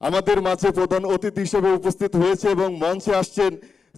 আমাদের মাঝে প্রধান অতিথি হিসেবে উপস্থিত হয়েছে এবং মঞ্চে আসছেন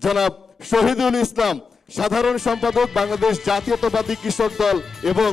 জনাব শহীদুল ইসলাম, সাধারণ সম্পাদক বাংলাদেশ জাতীয়তাবাদী কৃষক দল এবং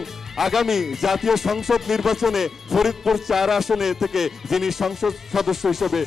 আগামী জাতীয় সংসদ নির্বাচনে ফরিদপুর চার আসনে থেকে যিনি সংসদ সদস্য হিসেবে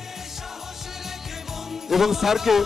এবং স্যারকে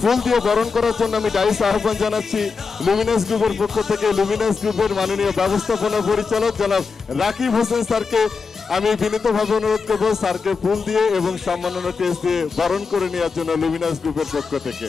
ফুল দিয়ে বরণ করার জন্য আমি ডাইস আহ্বান জানাচ্ছি। লুমিনাস গ্রুপের পক্ষ থেকে লুমিনাস গ্রুপের মাননীয় ব্যবস্থাপনা পরিচালক জনাব রাকিব হোসেন স্যারকে আমি বিনীতভাবে অনুরোধ করব স্যারকে ফুল দিয়ে এবং সম্মাননা টেস্ট দিয়ে বরণ করে নেওয়ার জন্য লুমিনাস গ্রুপের পক্ষ থেকে।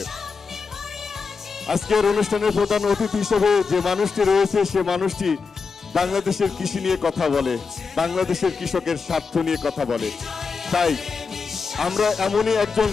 আজকের অনুষ্ঠানের প্রধান অতিথি হিসেবে যে মানুষটি রয়েছে, সে মানুষটি বাংলাদেশের কৃষি নিয়ে কথা বলে, বাংলাদেশের কৃষকের স্বার্থ নিয়ে কথা বলে। তাই আমরা এমনই একজন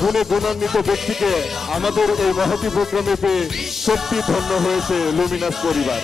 গুণে গুণান্বিত ব্যক্তিকে আমাদের এই মহতি প্রোগ্রামে পেয়ে সত্যি ধন্য হয়েছে লুমিনাস পরিবার।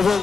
এবং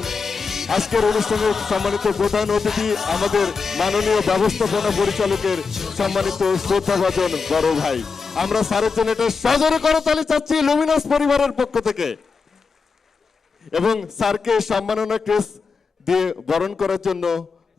আজকের অনুষ্ঠানের সম্মানিত প্রধান অতিথি, আমাদের মাননীয় ব্যবস্থাপনা পরিচালকের সম্মানিত শ্রদ্ধাভাজন বড় ভাই। আমরা জন্য এটা সজোরে করতালি চাচ্ছি লুমিনাস পরিবারের পক্ষ থেকে। এবং স্যারকে সম্মাননা ক্রেস দিয়ে বরণ করার জন্য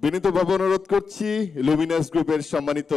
বিনীতভাবে অনুরোধ করছি লুমিনাস গ্রুপের সম্মানিত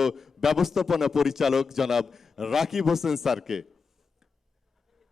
ব্যবস্থাপনা পরিচালক জনাব রাকিব হোসেন স্যারকে।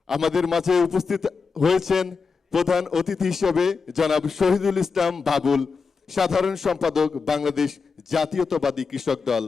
আমাদের মাঝে উপস্থিত হয়েছেন প্রধান অতিথি হিসেবে জনাব শহীদুল ইসলাম বাবুল, সাধারণ সম্পাদক বাংলাদেশ জাতীয়তাবাদী কৃষক দল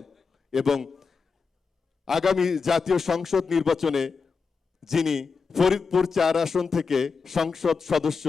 এবং আগামী জাতীয় সংসদ নির্বাচনে যিনি ফরিদপুর চার আসন থেকে সংসদ সদস্য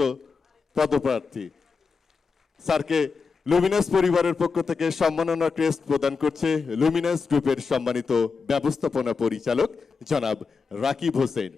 পদপ্রার্থী। স্যারকে লুমিনাস পরিবারের পক্ষ থেকে সম্মাননা ক্রেস্ট প্রদান করছে লুমিনাস গ্রুপের সম্মানিত ব্যবস্থাপনা পরিচালক জনাব রাকিব হোসেন।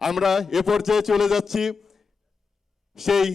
আমরা এ পর্যায়ে চলে যাচ্ছি। সেই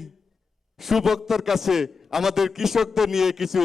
সুবক্তার কাছে আমাদের কৃষকদের নিয়ে কিছু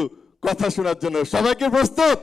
কথা শোনার জন্য। সবাইকে প্রস্তুত?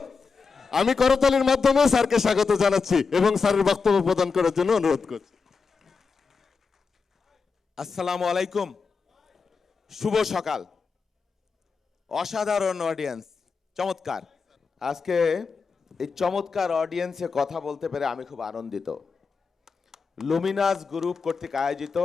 আমি করতালির মাধ্যমে স্যারকে স্বাগত জানাচ্ছি এবং স্যারের বক্তব্য প্রদান করার জন্য অনুরোধ করছি। আসসালামু আলাইকুম। শুভ সকাল। অসাধারণ অডিয়েন্স চমৎকার। আজকে এই চমৎকার অডিয়েন্সে কথা বলতে পেরে আমি খুব আনন্দিত। লুমিনাস গ্রুপ কর্তৃক আয়োজিত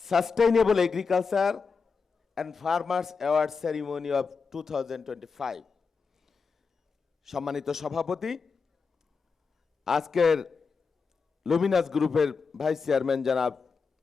sustainable agriculture and farmers award ceremony of two সম্মানিত সভাপতি, আজকের লুমিনাস গ্রুপের ভাইস চেয়ারম্যান জনাব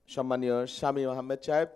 সম্মানীয় স্বামী আহমেদ সাহেব,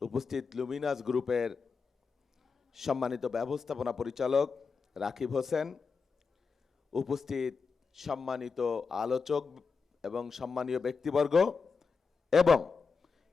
উপস্থিত লুমিনাস গ্রুপের সম্মানিত ব্যবস্থাপনা পরিচালক রাকিব হোসেন, উপস্থিত সম্মানিত আলোচক এবং সম্মানীয় ব্যক্তিবর্গ এবং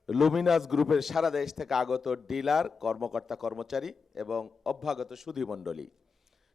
লুমিনাস গ্রুপের সারা দেশ থেকে আগত ডিলার, কর্মকর্তা, কর্মচারী এবং অভ্যাগত সুধীমণ্ডলী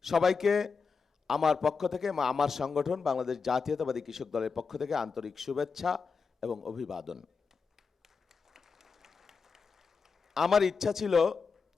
সবাইকে আমার পক্ষ থেকে আমার সংগঠন বাংলাদেশ জাতীয়তাবাদী কৃষক দলের পক্ষ থেকে আন্তরিক শুভেচ্ছা এবং অভিবাদন। আমার ইচ্ছা ছিল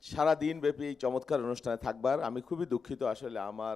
সারা দিন ব্যাপী চমৎকার অনুষ্ঠানে থাকবার। আমি খুবই দুঃখিত আসলে আমার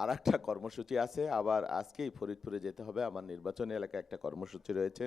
আর একটা কর্মসূচি আছে, আবার আজকেই ফরিদপুরে যেতে হবে, আমার নির্বাচনী এলাকায় একটা কর্মসূচি রয়েছে।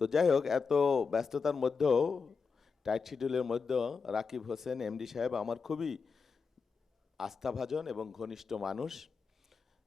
তো যাই হোক, এত ব্যস্ততার মধ্যেও টাইট শিডিউলের মধ্যেও রাকিব হোসেন এমডি সাহেব আমার খুবই আস্থাভাজন এবং ঘনিষ্ঠ মানুষ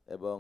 এবং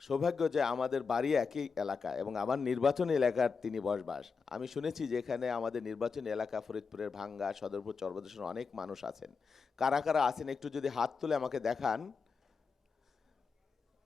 সৌভাগ্য যে আমাদের বাড়ি একই এলাকা এবং আমার নির্বাচনী এলাকার তিনি বসবাস। আমি শুনেছি যে এখানে আমাদের নির্বাচনী এলাকা ফরিদপুরের ভাঙ্গা, সদরপুর, চর্বদেশের অনেক মানুষ আছেন। কারা কারা আছেন একটু যদি হাত তুলে আমাকে দেখান।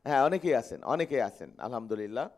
হ্যাঁ অনেকেই আছেন অনেকেই আছেন, আলহামদুলিল্লাহ।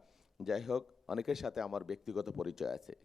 যাই হোক, অনেকের সাথে আমার ব্যক্তিগত পরিচয় আছে।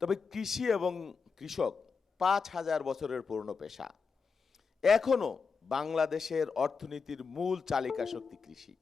তবে কৃষি এবং কৃষক পাঁচ হাজার বছরের পুরনো পেশা। এখনও বাংলাদেশের অর্থনীতির মূল চালিকা শক্তি কৃষি।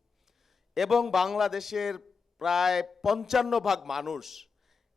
এবং বাংলাদেশের প্রায় পঞ্চান্ন ভাগ মানুষ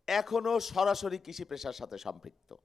এখনও সরাসরি কৃষি পেশার সাথে সম্পৃক্ত।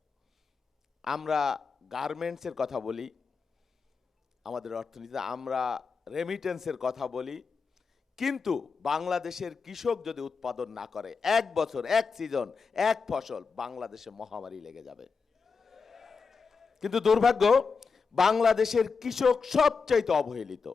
আমরা গার্মেন্টসের কথা বলি। আমাদের অর্থনীতিতে আমরা রেমিটেন্সের কথা বলি, কিন্তু বাংলাদেশের কৃষক যদি উৎপাদন না করে, এক বছর, এক সিজন এক ফসল, বাংলাদেশে মহামারী লেগে যাবে। কিন্তু দুর্ভাগ্য, বাংলাদেশের কৃষক সবচাইতে অবহেলিত।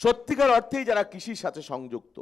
সত্যিকার অর্থেই যারা কৃষির সাথে সংযুক্ত,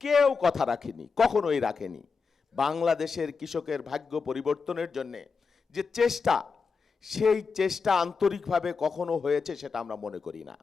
কেউ কথা রাখেনি, কখনোই রাখেনি। বাংলাদেশের কৃষকের ভাগ্য পরিবর্তনের জন্য যে চেষ্টা, সেই চেষ্টা আন্তরিকভাবে কখনো হয়েছে সেটা আমরা মনে করি না।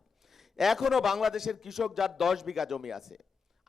এখনও বাংলাদেশের কৃষক যার দশ বিঘা জমি আছে,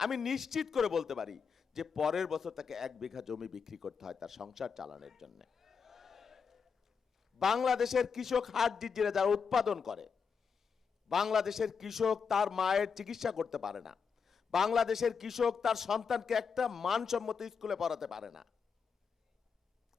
আমি নিশ্চিত করে বলতে পারি যে পরের বছর তাকে এক বিঘা জমি বিক্রি করতে হয় তার সংসার চালানোর জন্য। বাংলাদেশের কৃষক হাট জিজিরে যারা উৎপাদন করে, বাংলাদেশের কৃষক তার মায়ের চিকিৎসা করতে পারে না, বাংলাদেশের কৃষক তার সন্তানকে একটা মানসম্মত স্কুলে পড়াতে পারে না।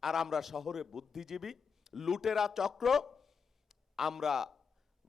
আর আমরা শহরে বুদ্ধিজীবী, লুটেরা চক্র, আমরা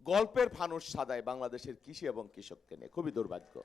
গল্পের ফানুস সাদাই বাংলাদেশের কৃষি এবং কৃষককে নিয়ে। খুবই দুর্ভাগ্য।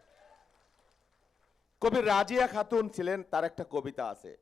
কবি রাজিয়া খাতুন ছিলেন, তার একটা কবিতা আছে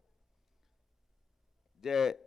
যে,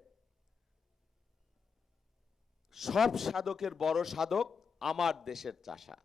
সব সাধকের বড় সাধক আমার দেশের চাষা।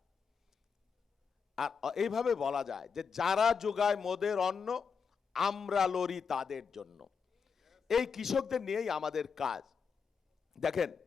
আর এইভাবে বলা যায় যে, যারা যোগায় মোদের অন্ন, আমরা লড়ি তাদের জন্য। এই কৃষকদের নিয়েই আমাদের কাজ। দেখেন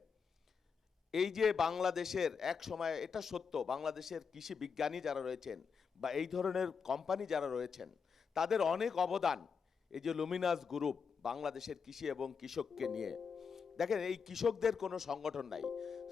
এই যে বাংলাদেশের এক সময় এটা সত্য, বাংলাদেশের কৃষি বিজ্ঞানী যারা রয়েছেন বা এই ধরনের কোম্পানি যারা রয়েছেন, তাদের অনেক অবদান এই যে লুমিনাস গ্রুপ বাংলাদেশের কৃষি এবং কৃষককে নিয়ে। দেখেন, এই কৃষকদের কোনো সংগঠন নাই।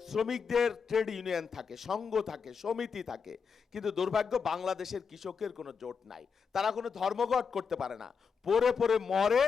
শ্রমিকদের ট্রেড ইউনিয়ন থাকে, সংঘ থাকে, সমিতি থাকে, কিন্তু দুর্ভাগ্য বাংলাদেশের কৃষকের কোনো জোট নাই। তারা কোনো ধর্মঘট করতে পারে না। পরে পরে মরে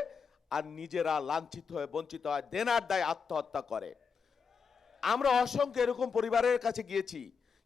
আর নিজেরা লাঞ্ছিত হয়ে, বঞ্চিত হয়, দেনার দায় আত্মহত্যা করে। আমরা অসংখ্য এরকম পরিবারের কাছে গিয়েছি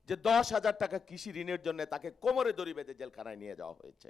যে দশ হাজার টাকা কৃষি ঋণের জন্য তাকে কোমরে দড়ি বেঁধে জেলখানায় নিয়ে যাওয়া হয়েছে।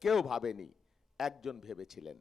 কেউ ভাবেনি, একজন ভেবেছিলেন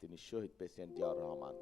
তিনি শহীদ প্রেসিডেন্ট জিয়াউর রহমান।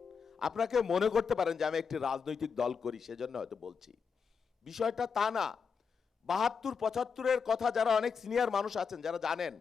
আপনাকে মনে করতে পারেন যে আমি একটি রাজনৈতিক দল করি, সেজন্য হয়তো বলছি। বিষয়টা তা না, বাহাত্তর, পঁচাত্তরের কথা যারা অনেক সিনিয়র মানুষ আছেন, যারা জানেন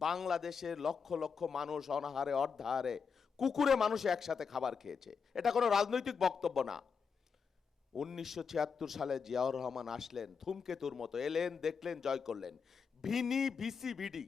বাংলাদেশের লক্ষ লক্ষ মানুষ অনাহারে, অর্ধাহারে, কুকুরে মানুষ একসাথে খাবার খেয়েছে। এটা কোনো রাজনৈতিক বক্তব্য না। উনিশশো ছিয়াত্তর সালে জিয়াউর রহমান আসলেন, ধূমকেতুর মতো এলেন, দেখলেন, জয় করলেন। ভিনি, ভিসি, ভিডি।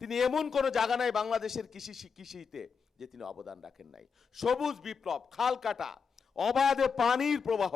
তিনি এমন কোনো জায়গা নাই বাংলাদেশের কৃষি কৃষিতে যে তিনি অবদান রাখেন নাই। সবুজ বিপ্লব, খাল কাটা, অবাধে পানির প্রবাহ,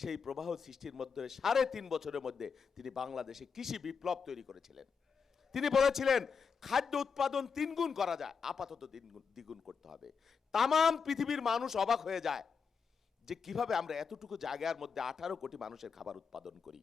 সেই প্রবাহ সৃষ্টির মধ্যে সাড়ে তিন বছরের মধ্যে তিনি বাংলাদেশে কৃষি বিপ্লব তৈরি করেছিলেন। তিনি বলেছিলেন, খাদ্য উৎপাদন তিনগুণ করা যায়, আপাতত দ্বিগুণ করতে হবে। তামাম পৃথিবীর মানুষ অবাক হয়ে যায় যে কীভাবে আমরা এতটুকু জায়গার মধ্যে আঠারো কোটি মানুষের খাবার উৎপাদন করি।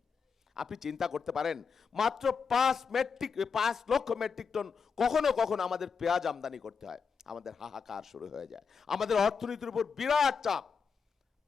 আপনি চিন্তা করতে পারেন, মাত্র পাঁচ মেট্রিক, পাঁচ লক্ষ মেট্রিক টন কখনো কখনো আমাদের পেঁয়াজ আমদানি করতে হয়। আমাদের হাহাকার শুরু হয়ে যায়। আমাদের অর্থনীতির উপর বিরাট চাপ।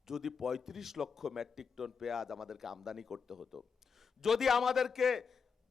যদি পঁয়ত্রিশ লক্ষ মেট্রিক টন পেঁয়াজ আমাদেরকে আমদানি করতে হতো, যদি আমাদেরকে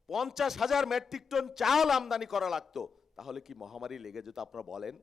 পঞ্চাশ হাজার মেট্রিক টন চাল আমদানি করা লাগতো, তাহলে কি মহামারী লেগে যেত আপনারা বলেন?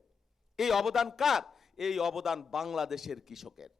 এই অবদান কার? এই অবদান বাংলাদেশের কৃষকের।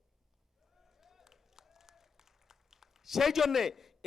সেই জন্যে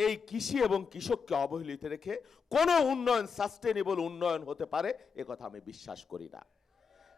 এই কৃষি এবং কৃষককে অবহেলিত রেখে কোনো উন্নয়ন সাস্টেনেবল উন্নয়ন হতে পারে, এ কথা আমি বিশ্বাস করি না।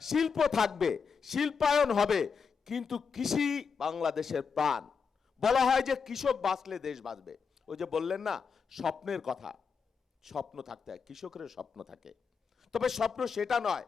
শিল্প থাকবে, শিল্পায়ন হবে, কিন্তু কৃষি বাংলাদেশের প্রাণ। বলা হয় যে কৃষক বাঁচলে দেশ বাঁচবে। ওই যে বললেন না, স্বপ্নের কথা। স্বপ্ন থাকতে হয় কৃষকের স্বপ্ন থাকে। তবে স্বপ্ন সেটা নয়,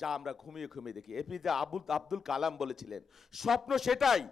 যা আমরা ঘুমিয়ে ঘুমিয়ে দেখি। এপিজে আবুল, আব্দুল কালাম বলেছিলেন, স্বপ্ন সেটাই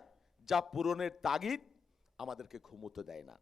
যা পূরণের তাগিদ আমাদেরকে ঘুমোতে দেয় না।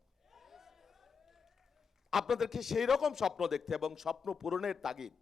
আপনাদেরকে সেই রকম স্বপ্ন দেখতে এবং স্বপ্ন পূরণের তাগিদ।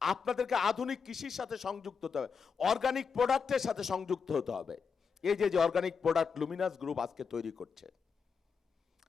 আপনাদেরকে আধুনিক কৃষির সাথে সংযুক্ত হতে হবে। অর্গানিক প্রোডাক্টের সাথে সংযুক্ত হতে হবে। এই যে যে অর্গানিক প্রোডাক্ট লুমিনাস গ্রুপ আজকে তৈরি করছে।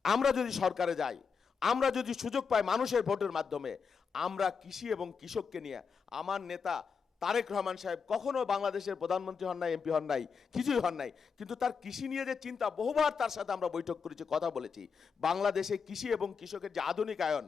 আমরা যদি সরকারে যাই, আমরা যদি সুযোগ পাই মানুষের ভোটের মাধ্যমে, আমরা কৃষি এবং কৃষককে নিয়ে, আমার নেতা তারেক রহমান সাহেব কখনো বাংলাদেশের প্রধানমন্ত্রী হন নাই, এমপি হন নাই, কিছুই হন নাই। কিন্তু তার কৃষি নিয়ে যে চিন্তা, বহুবার তার সাথে আমরা বৈঠক করেছি, কথা বলেছি। বাংলাদেশে কৃষি এবং কৃষকের যে আধুনিকায়ন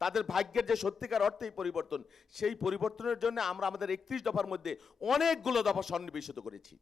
তাদের ভাগ্যের যে সত্যিকার অর্থেই পরিবর্তন, সেই পরিবর্তনের জন্য আমরা আমাদের একত্রিশ দফার মধ্যে অনেকগুলো দফা সন্নিবেশিত করেছি।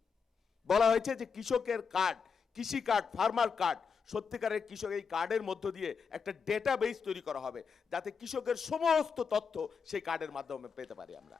বলা হয়েছে যে কৃষকের কার্ড, কৃষি কার্ড, ফার্মার কার্ড, সত্যিকারের কৃষক এই কার্ডের মধ্য দিয়ে একটা ডেটা বেস তৈরি করা হবে, যাতে কৃষকের সমস্ত তথ্য সেই কার্ডের মাধ্যমে পেতে পারি আমরা।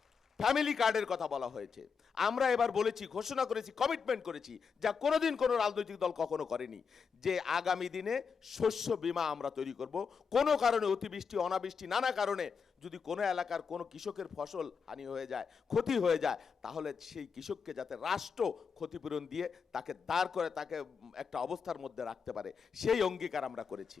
ফ্যামিলি কার্ডের কথা বলা হয়েছে। আমরা এবার বলেছি, ঘোষণা করেছি কমিটমেন্ট করেছি, যা কোনোদিন কোনো রাজনৈতিক দল কখনো করেনি, যে আগামী দিনে শস্য বীমা আমরা তৈরি করব। কোনো কারণে অতিবৃষ্টি, অনাবৃষ্টি, নানা কারণে যদি কোনো এলাকার কোনো কৃষকের ফসল হানি হয়ে যায়, ক্ষতি হয়ে যায়, তাহলে সেই কৃষককে যাতে রাষ্ট্র ক্ষতিপূরণ দিয়ে তাকে দাঁড় করে, তাকে একটা অবস্থার মধ্যে রাখতে পারে, সেই অঙ্গীকার আমরা করেছি।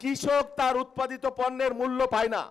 কৃষক তার উৎপাদিত পণ্যের মূল্য পায় না,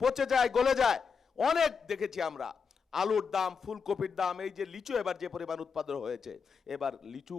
পচে যায়, গলে যায় অনেক দেখেছি আমরা। আলুর দাম, ফুলকপির দাম, এই যে লিচু এবার যে পরিমাণ উৎপাদন হয়েছে, এবার লিচু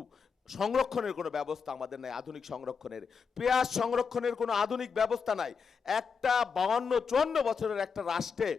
সংরক্ষণের কোনো ব্যবস্থা আমাদের নাই, আধুনিক সংরক্ষণের। পেঁয়াজ সংরক্ষণের কোনো আধুনিক ব্যবস্থা নাই। একটা বাউন্ন, চুয়ান্ন বছরের একটা রাষ্ট্রে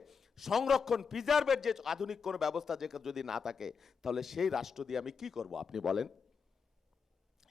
সংরক্ষণ প্রিজার্ভের যে আধুনিক কোনো ব্যবস্থা যে যদি না থাকে, তাহলে সেই রাষ্ট্র দিয়ে আমি কি করব, আপনি বলেন?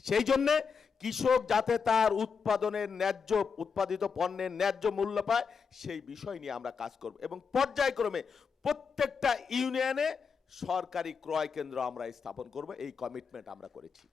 সেই জন্যে কৃষক যাতে তার উৎপাদনের ন্যায্য, উৎপাদিত পণ্যের ন্যায্য মূল্য পায়, সেই বিষয় নিয়ে আমরা কাজ করব। এবং পর্যায়ক্রমে প্রত্যেকটা ইউনিয়নে সরকারি ক্রয় কেন্দ্র আমরা স্থাপন করব। এই কমিটমেন্ট আমরা করেছি।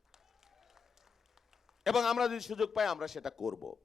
এবং আমরা যদি সুযোগ পাই, আমরা সেটা করব।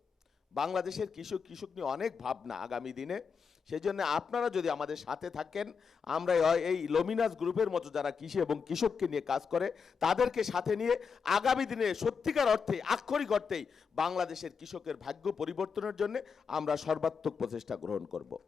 বাংলাদেশের কৃষক কৃষক নিয়ে অনেক ভাবনা আগামী দিনে। সেই জন্য আপনারা যদি আমাদের সাথে থাকেন, আমরা এই- লমিনাস গ্রুপের মতো যারা কৃষি এবং কৃষককে নিয়ে কাজ করে, তাদেরকে সাথে নিয়ে আগামী দিনে সত্যিকার অর্থে, আক্ষরিক অর্থেই বাংলাদেশের কৃষকের ভাগ্য পরিবর্তনের জন্য আমরা সর্বাত্মক প্রচেষ্টা গ্রহণ করব।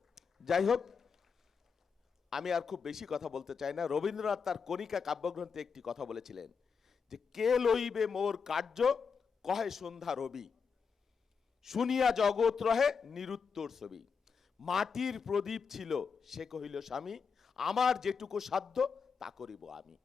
যাই হোক, আমি আর খুব বেশি কথা বলতে চাই না। রবীন্দ্রনাথ তার কণিকা কাব্যগ্রন্থে একটি কথা বলেছিলেন যে, কে লইবে মোর কার্য, কহে সন্ধ্যা রবি? শুনিয়া জগৎ রহে নিরুত্তর ছবি। মাটির প্রদীপ ছিল, সে কহিল, স্বামী, আমার যেটুকু সাধ্য, তা করিব আমি।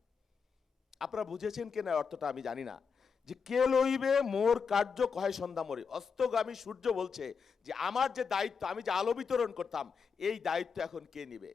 আপনারা বুঝেছেন কিনা অর্থটা আমি জানি না। যে কে লইবে, মোর কার্য কহে সন্ধ্যা মরি। অস্তগামী সূর্য বলছে যে, আমার যে দায়িত্ব, আমি যে আলো বিতরণ করতাম, এই দায়িত্ব এখন কে নিবে?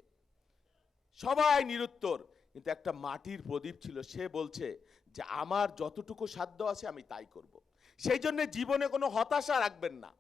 সবাই নিরুত্তর, কিন্তু একটা মাটির প্রদীপ ছিল, সে বলছে যে, আমার যতটুকু সাধ্য আছে, আমি তাই করব। সেই জন্য জীবনে কোনো হতাশা রাখবেন না।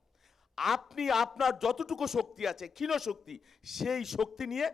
আপনি আপনার যতটুকু শক্তি আছে, ক্ষীণ শক্তি, সেই শক্তি নিয়ে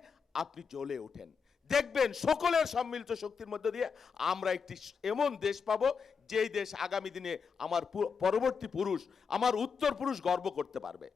আপনি জ্বলে ওঠেন। দেখবেন সকলের সম্মিলিত শক্তির মধ্যে দিয়ে আমরা একটি এমন দেশ পাবো, যেই দেশ আগামী দিনে আমার পরবর্তী পুরুষ, আমার উত্তর পুরুষ গর্ব করতে পারবে।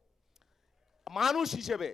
মানুষ হিসেবে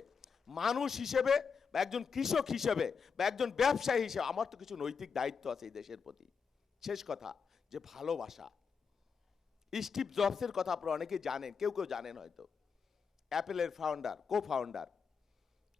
মানুষ হিসেবে বা একজন কৃষক হিসেবে বা একজন ব্যবসায়ী হিসেবে, আমার তো কিছু নৈতিক দায়িত্ব আছে এই দেশের প্রতি। শেষ কথা, যে ভালোবাসা। স্টিভ জবসের কথা আপনারা অনেকেই জানেন, কেউ কেউ জানেন হয়তো। অ্যাপেলের ফাউন্ডার কো ফাউন্ডার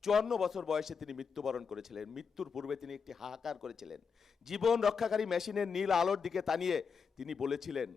চুয়ান্ন বছর বয়সে তিনি মৃত্যুবরণ করেছিলেন। মৃত্যুর পূর্বে তিনি একটি হাহাকার করেছিলেন। জীবন রক্ষাকারী মেশিনের নীল আলোর দিকে তানিয়ে তিনি বলেছিলেন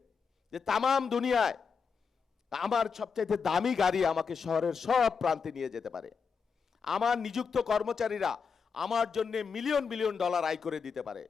যে, তামাম দুনিয়ায় আমার সবচাইতে দামি গাড়ি আমাকে শহরের সব প্রান্তে নিয়ে যেতে পারে। আমার নিযুক্ত কর্মচারীরা আমার জন্য মিলিয়ন মিলিয়ন ডলার আয় করে দিতে পারে।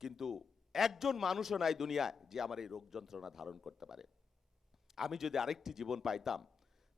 কিন্তু একজন মানুষও নাই দুনিয়ায় যে আমার এই রোগ যন্ত্রণা ধারণ করতে পারে। আমি যদি আরেকটি জীবন পাইতাম,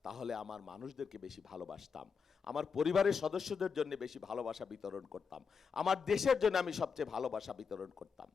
তাহলে আমার মানুষদেরকে বেশি ভালোবাসতাম। আমার পরিবারের সদস্যদের জন্য বেশি ভালোবাসা বিতরণ করতাম। আমার দেশের জন্য আমি সবচেয়ে ভালোবাসা বিতরণ করতাম।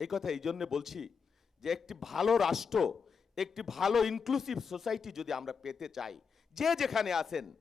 এই কথা এই জন্য বলছি যে একটি ভালো রাষ্ট্র, একটি ভালো ইনক্লুসিভ সোসাইটি যদি আমরা পেতে চাই, যে যেখানে আছেন,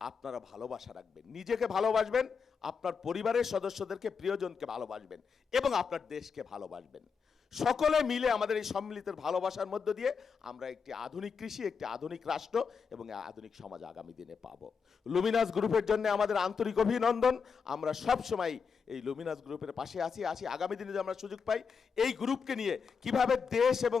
আপনারা ভালোবাসা রাখবেন। নিজেকে ভালোবাসবেন আপনার পরিবারের সদস্যদেরকে প্রিয়জনকে ভালোবাসবেন এবং আপনার দেশকে ভালোবাসবেন। সকলে মিলে আমাদের এই সম্মিলিত ভালোবাসার মধ্য দিয়ে আমরা একটি আধুনিক কৃষি, একটি আধুনিক রাষ্ট্র এবং আধুনিক সমাজ আগামী দিনে পাবো। লুমিনাস গ্রুপের জন্য আমাদের আন্তরিক অভিনন্দন। আমরা সব সময় এই লুমিনাস গ্রুপের পাশে আছি আছি। আগামী দিনে যদি আমরা সুযোগ পাই, এই গ্রুপকে নিয়ে কীভাবে দেশ এবং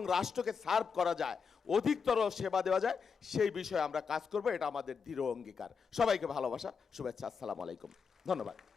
রাষ্ট্রকে সার্ভ করা যায়, অধিকতর সেবা দেওয়া যায়, সেই বিষয়ে আমরা কাজ করব। এটা আমাদের দৃঢ় অঙ্গীকার। সবাইকে ভালোবাসা, শুভেচ্ছা, আসসালামু আলাইকুম। ধন্যবাদ।